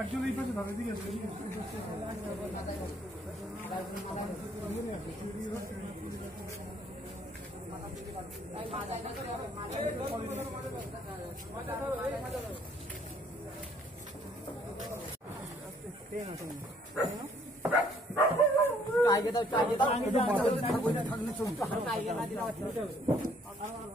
একজন এই পাশে দিকে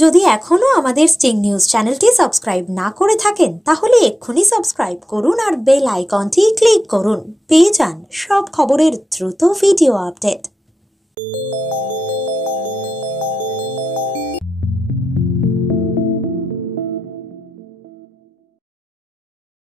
যদি এখনও আমাদের স্টিং নিউজ চ্যানেলটি সাবস্ক্রাইব না করে থাকেন, তাহলে এক্ষুনি সাবস্ক্রাইব করুন আর বেল আইকনটি ক্লিক করুন। পেয়ে যান সব খবরের দ্রুত ভিডিও আপডেট